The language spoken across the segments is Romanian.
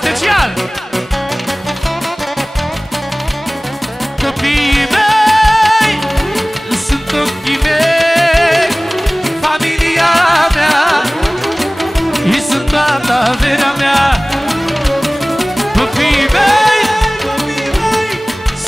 special. Copiii mei Sunt ochii mei Familia mea Ei sunt toată averea mea. Copiii mei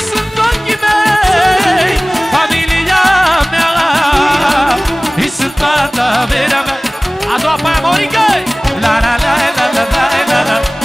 Sunt ochii mei Familia mea. Ei sunt toată averea mea. A doua pe aia, Maurică La la la la la la la la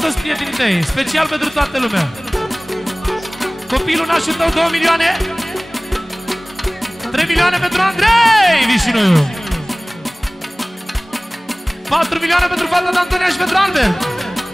toți copiii, la toți prietenii tăi Special pentru toată lumea. Copilul nașul tău 2 milioane. 3 milioane pentru Andrei Vișinoiu 4 milioane pentru fata de Antonia și pentru Albert.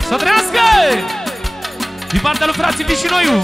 Să trăiască! Din partea lui frații Vișinoiu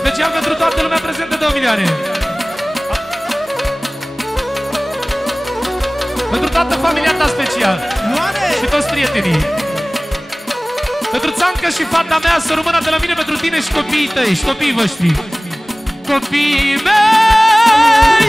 Special pentru toată lumea prezentă 2 milioane. Pentru toată familia ta special. Și toți prietenii Pentru țancă și fata mea Să rămână de la mine pentru tine și copiii tăi Și copiii voștri. Copiii mei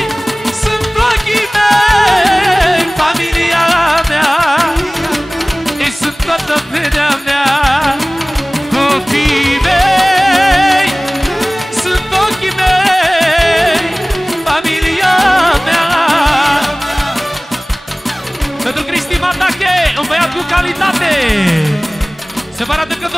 Sunt ochii mei Familia mea. Ei sunt toată vederea mea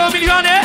2 milioane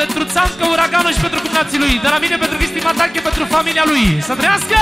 Pentru Țancă, Uraganul și pentru cumnații lui. De la mine pentru Cristi Matache, pentru familia lui. Să trăiască!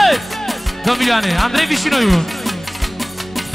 2 milioane, Andrei Vișinoiu.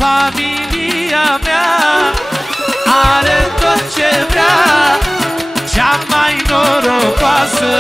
Familia mea Are tot ce vrea. Cea mai norocoasă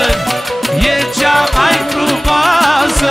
E cea mai frumoasă.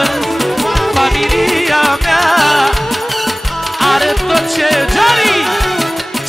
Familia mea are tot ce Johnny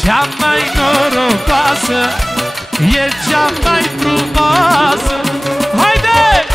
Cea mai norocoasă E cea mai frumoasă Haide!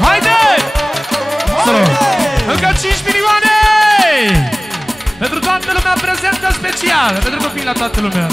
Haide! Solo! Încă 5 milioane! Pentru toată lumea prezentă special Pentru copii la toată lumea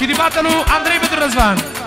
și din partea lui Andrei pentru Răzvan.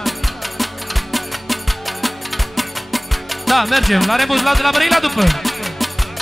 Da, mergem. La rebus la de la Brăila după.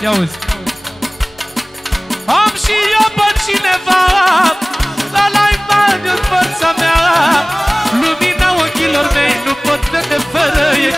Ia uzi. Am și eu pe cineva La live în fața mea Lumina ochilor mei Nu pot vede fără ei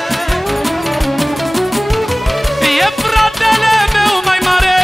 E fratele meu mai mare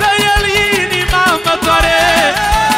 De el inima mă doare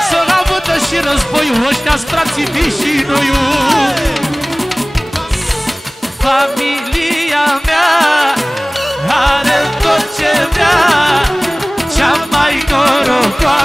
Să laută și războiul Ăștia-s frații Vișinoiu Familia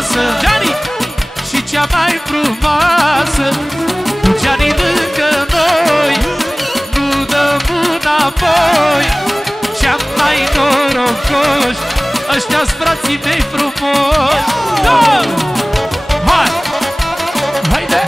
norocoasă Gianni Și cea mai frumoasă Cu Gianni lângă noi Nu dăm înapoi Cea mai norocoși Ăștia-s frații mei frumoși Da! Hai! Haide!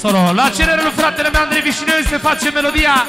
Soro, la cererea lui fratele meu Andrei Vișineu se face melodia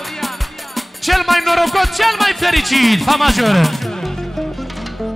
Cel mai norocos, cel mai fericit Fa majoră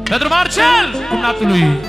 Pentru Marcel, cumnatul lui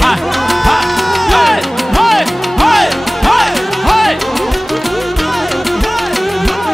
Hai, hai, hai, hai, hai, hai, hai!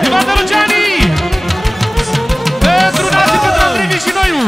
Viva Luciani! Pentru nașul pentru Andrei Vișinoiu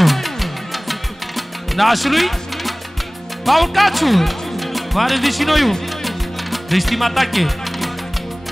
Nașului Paul Caciu Mare Vișinoiu Deci Tim Atache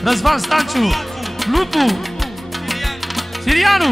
Răzvan Stanciu. Lupu. Sirianu.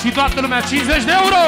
Și toată lumea 50 de euro.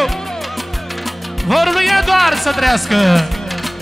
Vorul lui Eduard să trăiască.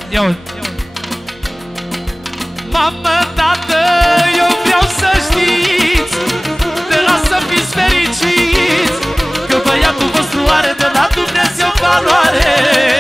Ia uite. Mamă, tată, eu vreau să știți De la să fiți fericiți Că băiatul vostru are de la Dumnezeu valoare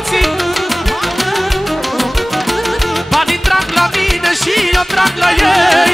băieții Banii trag la mine și eu trag la ei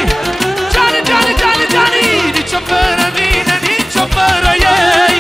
Gianni, Gianni, Gianni, Gianni Nici-o fără mine, nici-o fără ei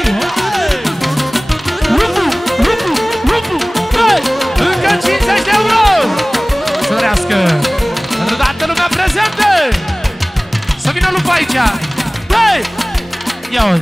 Rupu, rupu, rupu, hai! Încă 50 de euro! Sărească! Toată lumea prezentă! Să vină lupa aici! Hei! Ia-o!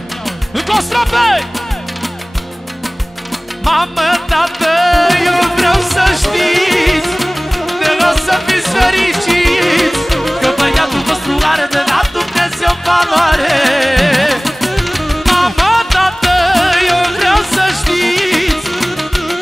Încă o strofă! Mamă, tată, eu vreau să știți De o să fiți fericiți Că băiatul vostru are de la Dumnezeu valoare. Mamă, tată, eu vreau să știți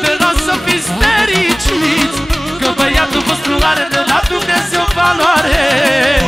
De o să fiți fericiți Că băiatul vostru are de la Dumnezeu valoare.